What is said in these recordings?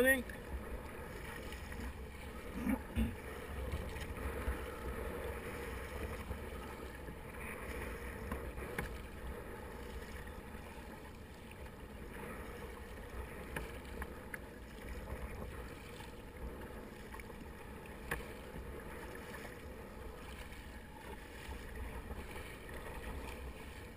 morning.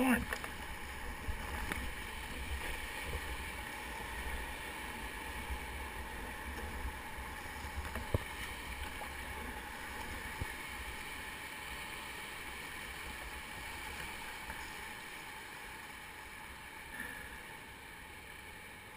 On.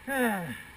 Ah.